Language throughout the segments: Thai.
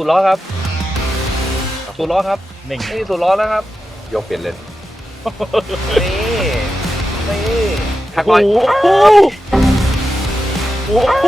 สูตรล้อครับ สูตรล้อครับนิ่งนี่สูตรล้อนะครับ ยกเปลี่ยนเลนนี่นี่หักหน่อยโอ้โหโอ้โห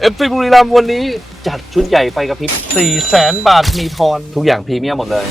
เอฟซีบุรีรัมย์วันนี้จัดชุดใหญ่ไฟกระพริบ4แสนบาทมีทอน ทุกอย่างพรีเมียมหมดเลย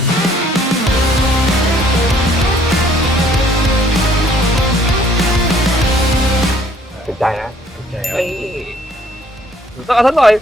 ใจนะใช่ครับ นี่ต้องเอาท่านหน่อย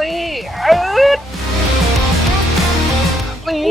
นี่อืดนี่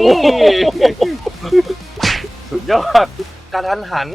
สุดยอดการทันหัน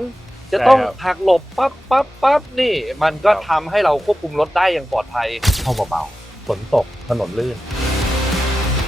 จะต้องใช่ครับหักหลบปั๊บปั๊บปั๊บนี่ มันก็ครับ ทำให้เราควบคุมรถได้อย่างปลอดภัย เข้าเบาๆฝนตกถนนลื่น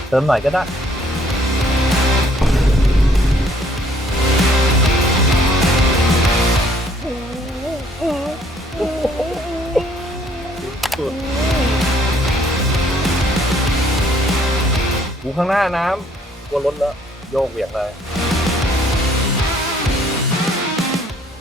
เติมหน่อยก็ได้ ข้างหน้าน้ำกลัวรถแล้ว โยกเหวี่ยงเลย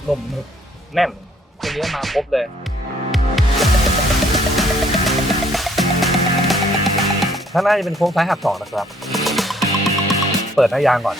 หนุ่มแน่นทีนี้มาครบเลย ข้างหน้าจะเป็นโค้งซ้ายหักศอกนะครับ เปิดหน้ายางก่อน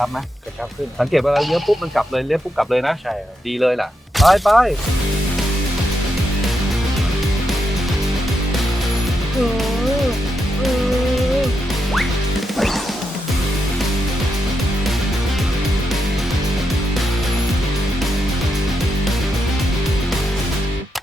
ชับไหมกระชับขึ้นสังเกตเวลาเลี้ยวปุ๊บมันกลับเลยเลี้ยวปุ๊บกลับเลยนะ ใช่ครับดีเลยล่ะ ไปไป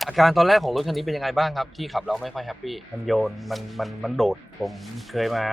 อาการตอนแรกของรถคันนี้เป็นยังไงบ้างครับ ที่ขับแล้วไม่ค่อยแฮปปี้มันโยนมันมันมันโดดผมเคยมา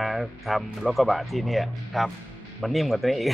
ทำรถกระบะที่เนี่ยครับ มันนิ่มกว่าตัวนี้อีก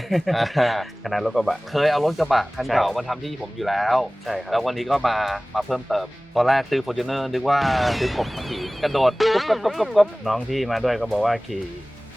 ขนาดรถกระบะ เคยเอารถกระบะคันเก่าใช่มาทำที่ผมอยู่แล้ว ใช่ครับแล้ววันนี้ก็มามาเพิ่มเติม ตอนแรกซื้อ f o r t u n e r นึกว่าซื้อกบมาขี่กระโดดกุ๊บกุ๊บกุ๊บกุ๊บกุ๊บน้องที่มาด้วยก็บอกว่าขี่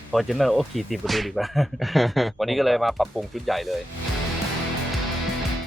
ฟอร์จูเนอร์โอ้ขี่ตีประตูดีกว่า วันนี้ก็เลยมาปรับปรุงชุดใหญ่เลย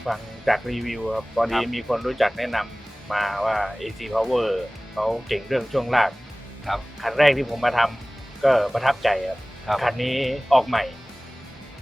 ฟังจากรีวิวครับพอดีครับมีคนรู้จักแนะนำมาว่า AC Power เขาเก่งเรื่องช่วงล่างครับ คันแรกที่ผมมาทำก็ประทับใจครับ ครับ คันนี้ออกใหม่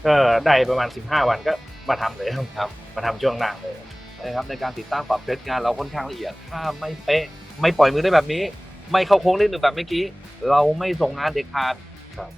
ก็ได้ประมาณ 15 วันก็มาทำเลยครับครับมาทำช่วงล่างเลยครับนะครับในการติดตั้งปรับเซตงานเราค่อนข้างละเอียด ถ้าไม่เป๊ะไม่ปล่อยมือได้แบบนี้ ไม่เข้าโค้งได้หนึ่งแบบเมื่อกี้ เราไม่ส่งงานเด็กขาดครับ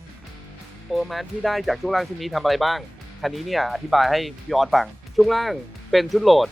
โปรแมนที่ได้จากช่วงล่างชุดนี้ทำอะไรบ้างคันนี้เนี่ยอธิบายให้พี่ออสฟัง ช่วงล่างเป็นชุดโหลด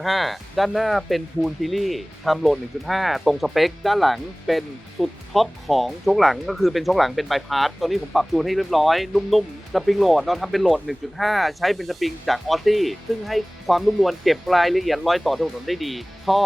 1.5 ด้านหน้าเป็นทูนซีรีส์ทำโหลด 1.5 ตรงสเปค ด้านหลังเป็นสุดท็อปของช่วงหลังก็คือเป็นช่วงหลังเป็นบายพาสตอนนี้ผมปรับจูนให้เรียบร้อย นุ่มๆ สปริงโหลดเราทำเป็นโหลด 1.5 ใช้เป็นสปริงจากออสซี่ซึ่งให้ความนุ่มนวลเก็บรายละเอียดรอยต่อถนนได้ดี ท่อ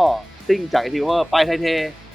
ซิ่งจากไอทีเวอร์ปลายไทเท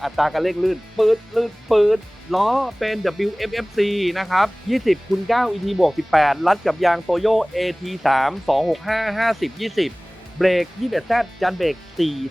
อัตราการเร่งลื่นปืดลื่นปืด ล้อเป็น WFFC นะครับ 20คูณ9 ET บวก 18 รัดกับยางโตโย AT3 265 50 20 เบรก 21Z จานเบรก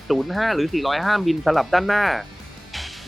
405 หรือ 405 มิลสลับด้านหน้า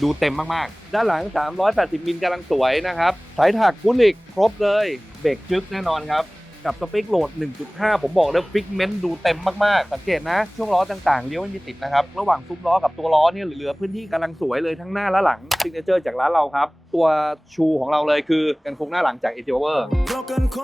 ดูเต็มมาก ๆ ด้านหลัง 380 มิลกำลังสวยนะครับ สายถักกุลิกครบเลย เบรกจึ๊กแน่นอนครับ กับสเปคโหลด 1.5 ผมบอกเลยฟิกเมนต์ดูเต็มมากๆ สังเกตนะ ช่วงล้อต่างๆ เลี้ยวไม่มีติดนะครับ ระหว่างซุ้มล้อกับตัวล้อเนี่ยเหลือพื้นที่กำลังสวยเลยทั้งหน้าและหลังซิกเนเจอร์จากร้านเราครับ ตัวชูของเราเลยคือกันโครงหน้าหลังจาก e t i o v e r เรากันค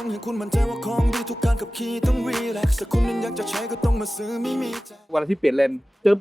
งให้คุณมั่นใจว่าของดีทุกการขับขี่ต้องรีแลกซ์แต่คุณนั้นอยากจะใช้ก็ต้องมาซื้อไม่มีใจเวลาที่เปลี่ยนเลนจึ๊บ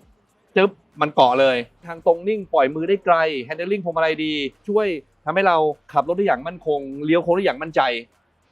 จึ๊บมันเกาะเลย ทางตรงนิ่งปล่อยมือได้ไกลแฮนเดิลลิ่งพวงมาลัยดี ช่วยทำให้เราขับรถได้อย่างมั่นคงเลี้ยวโค้งได้อย่างมั่นใจ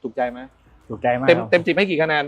ถูกใจไหมถูกใจมากเต็มครับเต็มสิบให้กี่คะแนน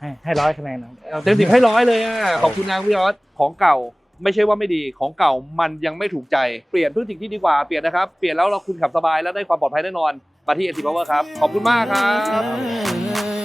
ให้ให้ร้อยคะแนนครับ เอาเต็มสิบให้ร้อยเลยอะขอบคุณนะพี่ออสของเก่าไม่ใช่ว่าไม่ดีของเก่ามันยังไม่ถูกใจเปลี่ยนเพื่อสิ่งที่ดีกว่าเปลี่ยนนะครับเปลี่ยนแล้วเราคุณขับสบายและได้ความปลอดภัยแน่นอนมาที่เอทีพาวเวอร์ครับขอบคุณมากครับ Hey,